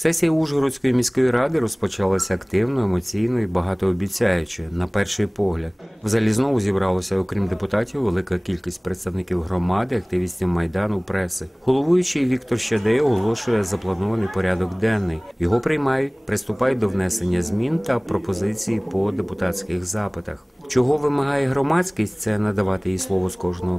Сесія Ужгородської міської ради розпочалася активно, емоційно і багатообіцяюче, на перший погляд. В залі знову зібралося, окрім депутатів, велика кількість представників громади, активістів майдану, преси. Головуючий Віктор Щадей оголошує запланований порядок денний. Його приймають, приступають до внесення змін та пропозицій по депутатських запитах. Чого вимагає громадськість, це надавати їй слово з кожного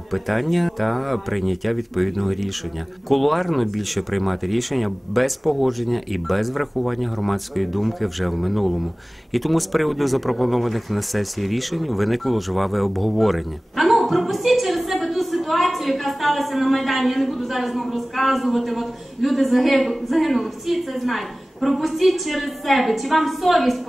питання та прийняття відповідного рішення. Кулуарно більше приймати рішення без погодження і без врахування громадської думки вже в минулому. І тому з приводу запропонованих на сесії рішень виникло жваве обговорення. А ну пропустіть через себе ту ситуацію, яка сталася на Майдані. Я не буду зараз знову розказувати. От люди загиб- загинули, всі це знають. Пропустіть через себе. Чи вам совість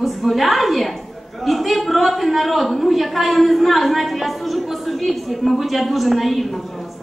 дозволяє іти проти народу? Ну, яка я не знаю, знаєте, я сужу по собі всіх, мабуть, я дуже наївна просто.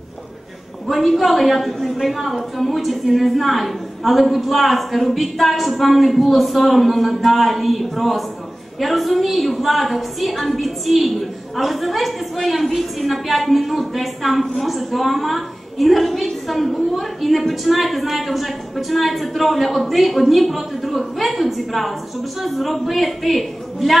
Бо ніколи я тут не приймала в цьому участь і не знаю. Але, будь ласка, робіть так, щоб вам не було соромно надалі просто. Я розумію, влада, всі амбіційні, але залиште свої амбіції на 5 минут десь там, може, вдома. І не робіть самбур, і не починайте, знаєте, вже починається тровля одні, одні проти других. Ви тут зібралися, щоб щось зробити для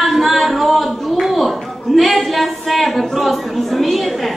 народу, не для себе просто, розумієте?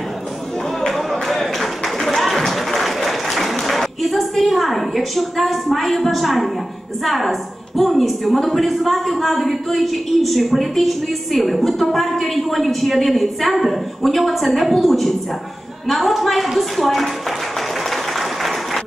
І застерігаю, якщо хтось має бажання зараз повністю монополізувати владу від тої чи іншої політичної сили, будь то партія регіонів чи єдиний центр, у нього це не вийде. Народ має достойно.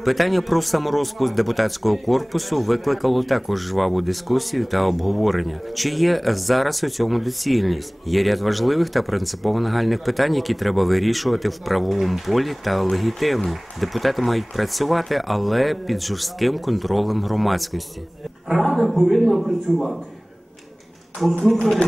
Питання про саморозпуск депутатського корпусу викликало також жваву дискусію та обговорення. Чи є зараз у цьому доцільність? Є ряд важливих та принципово нагальних питань, які треба вирішувати в правовому полі та легітимно. Депутати мають працювати, але під жорстким контролем громадськості. Рада повинна працювати. Послухайте.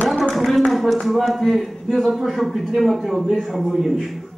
Рада повинна працювати не за те, щоб підтримати одних або інших.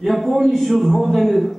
Я повністю згоден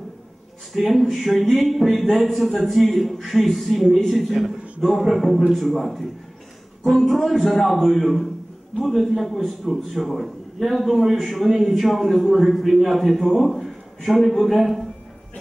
з тим, що їй прийдеться за ці 6-7 місяців добре попрацювати. Контроль за радою буде якось тут сьогодні. Я думаю, що вони нічого не зможуть прийняти того, що не буде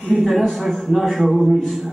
в інтересах нашого міста.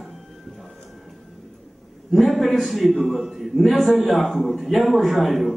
Не переслідувати, не залякувати, я вважаю,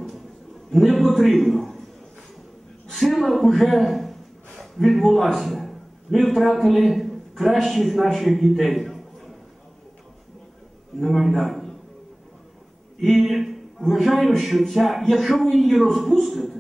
не потрібно. Сила вже відбулася. Ми втратили кращих наших дітей на Майдані. І вважаю, що ця, якщо ви її розпустите,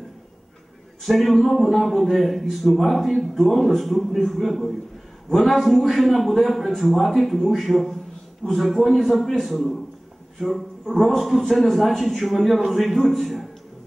все рівно вона буде існувати до наступних виборів. Вона змушена буде працювати, тому що у законі записано, що розпуск це не значить, що вони розійдуться.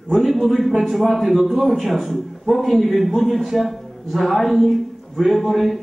Вони будуть працювати до того часу, поки не відбудуться загальні вибори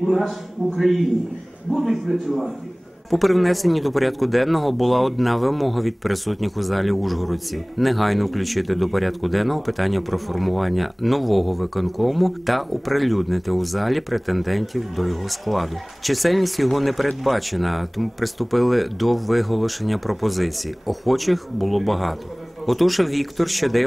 у нас в Україні. Будуть працювати. Попри внесені до порядку денного була одна вимога від присутніх у залі ужгородців – негайно включити до порядку денного питання про формування нового виконкому та оприлюднити у залі претендентів до його складу. Чисельність його не передбачена, тому приступили до виголошення пропозицій. Охочих було багато. Отож, Віктор Щедей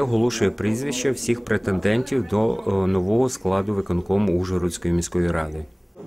оголошує прізвища всіх претендентів до е, нового складу виконкому Ужгородської міської ради.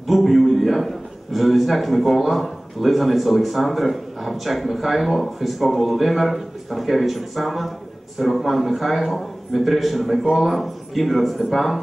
Дуб Юлія, Железняк Микола, Лизанець Олександр, Габчак Михайло, Фесько Володимир, Станкевич Оксана, Сирохман Михайло, Митришин Микола, Кіндрат Степан,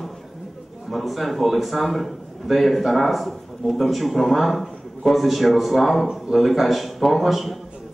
Марусенко Олександр, Деєк Тарас, Молдавчук Роман, Козич Ярослав, Леликач Томаш,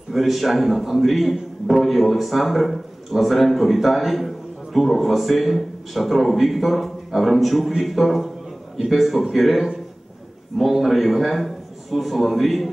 Верещагін Андрій, Броді Олександр, Лазаренко Віталій, Турок Василь, Шатров Віктор, Аврамчук Віктор, Єпископ Кирил, Молнар Євген, Сусол Андрій,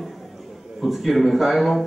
Куцкір Михайло,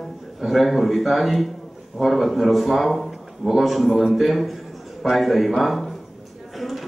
Грегор Віталій, Горват Мирослав, Волошин Валентин, Пайда Іван,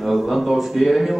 е, Ландовський Еміл,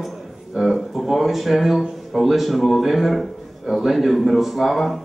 е, Попович Еміл, Павлишин Володимир, е, Ленділ Мирослава,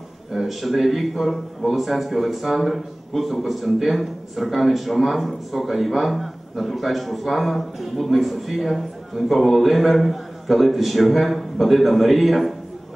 Щадей Віктор, Волосянський Олександр, Куцов Костянтин, Сороканич Роман, Сокаль Іван, Натрукач Руслана, Будник Софія, Фленко Володимир, Калитич Євген, Бадида Марія,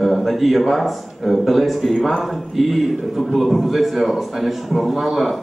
Надія Варц, е, Белецький Іван. І тут була пропозиція остання, що пролунала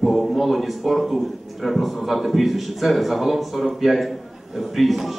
по молоді спорту. Треба просто назвати прізвище. Це загалом 45 прізвищ.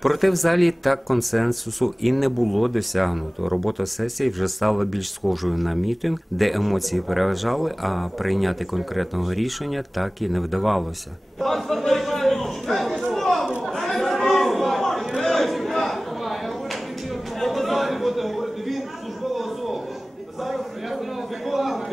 Проте в залі так консенсусу і не було досягнуто. Робота сесії вже стала більш схожою на мітинг, де емоції переважали, а прийняти конкретного рішення так і не вдавалося.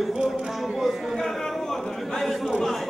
Виконувати виконуючи обов'язки.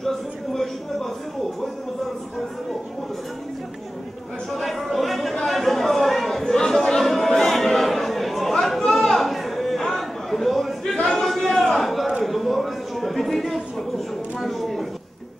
Що сьогодні що треба село. Вийдемо зараз своє село.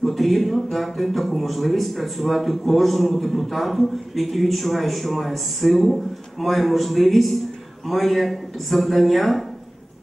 Потрібно дати таку можливість працювати кожному депутату, який відчуває, що має силу, має можливість, має завдання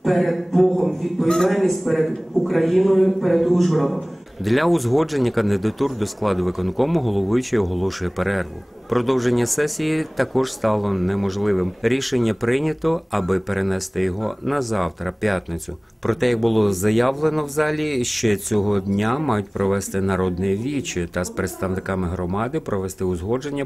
перед Богом, відповідальність перед Україною, перед Ужгородом. Для узгодження кандидатур до складу виконкому головуючий оголошує перерву. Продовження сесії також стало неможливим. Рішення прийнято, аби перенести його на завтра, п'ятницю. Проте, як було заявлено в залі, ще цього дня мають провести народне віче та з представниками громади провести узгодження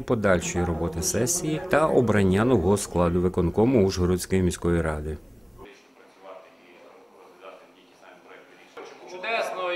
подальшої роботи сесії та обрання нового складу виконкому Ужгородської міської ради.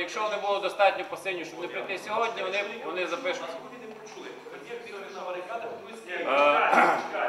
Якщо не було достатньо посильні, щоб не прийти сьогодні, вони, вони запишуть.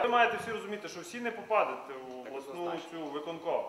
Ви маєте всі розуміти, що всі не попадете у власну цю виконком.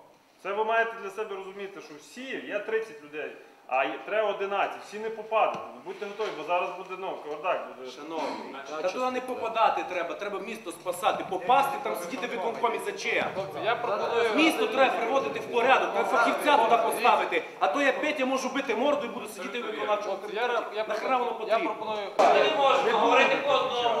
Це ви маєте для себе розуміти, що всі, є 30 людей, а треба 11, всі не попадете. Ну, Будьте готові, бо зараз буде ну, кавардак буде. Шановні, та туди не попадати треба, треба місто спасати. Попасти там сидіти в виконкомі за чим? Я пропоную. Місто треба приводити в порядок, треба фахівця туди поставити. А то я Петя можу бити морду і буду сидіти в виконавчому Я, комітеті. я, Нахера я пропоную. Не можна говорити по одному.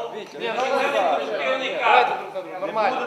Ні, ну, Давайте, нормально.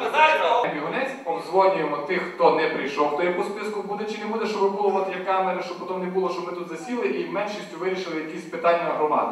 Бігунець обдзвонюємо тих, хто не прийшов, хто є по списку буде чи не буде, щоб було от є камери, щоб потім не було, що ми тут засіли і меншістю вирішили якісь питання громади.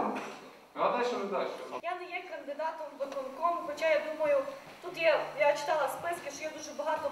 Ну а далі вже далі. Я не є кандидатом в виконком, хоча я думаю, тут є, я читала списки, що є дуже багато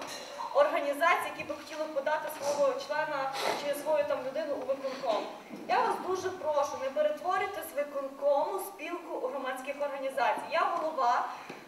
організацій, які би хотіли подати свого члена чи свою там людину у виконком. Я вас дуже прошу, не перетворюйте з виконкому спілку громадських організацій. Я голова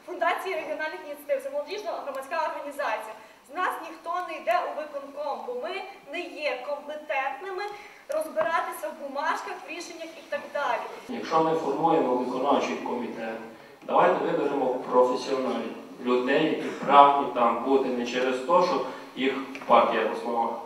Фундації регіональних ініціатив, це молодіжна громадська організація. З нас ніхто не йде у виконком, бо ми не є компетентними розбиратися в бумажках, в рішеннях і так далі. Якщо ми формуємо виконавчий комітет, давайте виберемо професіоналів, людей, які прагні там бути не через те, що їх партія основа.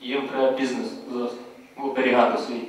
Їм треба бізнес оберігати свій.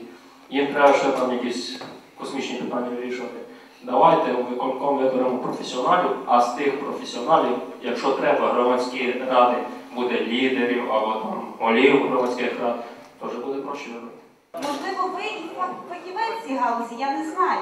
Їм треба ще там якісь космічні питання вирішувати. Давайте у виконком виберемо професіоналів, а з тих професіоналів, якщо треба, громадські ради буде лідерів або там голів громадських рад, теж буде проще вибрати. Можливо, ви і фах- фахівець цій галузі, я не знаю.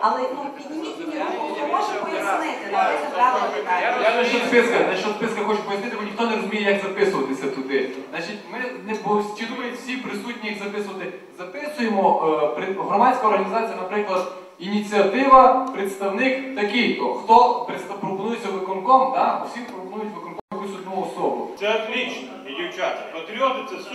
Але ну, підніміть мені руку, хто може пояснити, де ви забрали питання. Я насчет списка, насчет списка хочу пояснити, бо ніхто не розуміє, як записуватися туди. Значить, ми не бо чи думають всі присутні, як записувати. Записуємо е, при- громадська організація, наприклад, ініціатива, представник такий-то. Хто пропонується виконком, всі пропонують виконком якусь одну особу. Це отлично, і дівчата. Патріоти це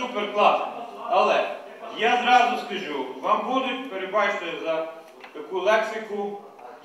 супер класно. Але я зразу скажу, вам будуть, перебачте за таку лексику,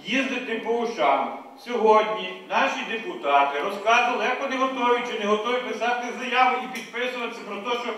їздити по ушам. Сьогодні наші депутати розказували, як вони готові чи не готові писати заяви і підписуватися про те, що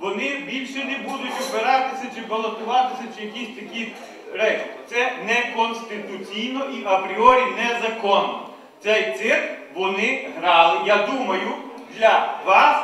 вони більше не будуть опиратися чи балотуватися, чи якісь такі речі. Це не конституційно і апріорі незаконно. Цей цирк вони грали, я думаю, для вас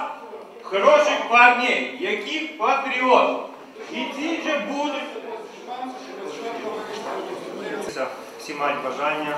хороших парней, які патріоти. І ці же будуть. Всі мають бажання,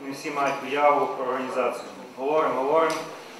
не всі мають уяву про організацію. Говоримо, говоримо.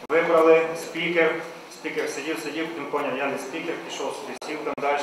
Вибрали спікер. Спікер сидів, сидів, він поняв, я не спікер, пішов собі, сів там далі.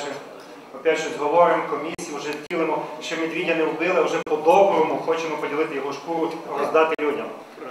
Опять щось говоримо, комісії, вже втілимо, ще медвідя не вбили, вже по-доброму хочемо поділити його шкуру, роздати людям.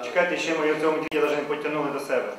Чекайте, ще ми цього медвідя навіть не потягнули до себе.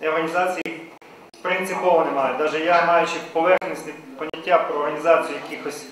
І організації принципово немає. Навіть я, маючи поверхностне поняття про організацію якихось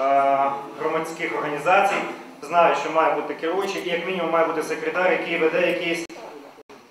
е, громадських організацій, знаю, що має бути керуючий і як мінімум має бути секретар, який веде якийсь,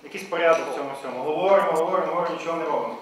якийсь порядок в цьому всьому. Говоримо, говоримо, говоримо, нічого не робимо.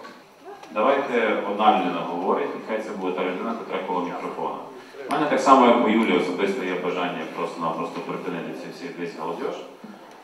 Давайте одна людина говорить, і хай це буде та людина, яка коло мікрофона. У мене так само, як у Юлі, особисто є бажання просто-напросто припинити ці всі весь галдеж.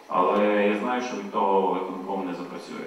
Але я знаю, що від того виконком не запрацює.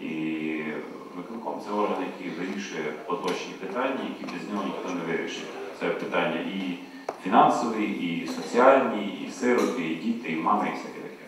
І виконком це орган, який вирішує поточні питання, які без нього ніхто не вирішить. Це питання і фінансові, і соціальні, і сироти, і діти, і мами, і всяке таке.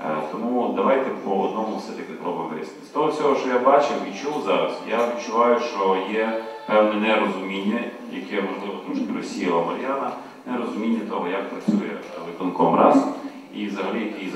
Е, Тому давайте по одному все-таки пробуємо вияснити. З того всього, що я бачив і чув зараз, я відчуваю, що є певне нерозуміння, яке можливо трошки розсіяла Мар'яна, нерозуміння того, як працює виконком раз, і взагалі який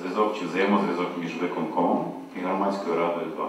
зв'язок чи взаємозв'язок між виконкомом і громадською радою два.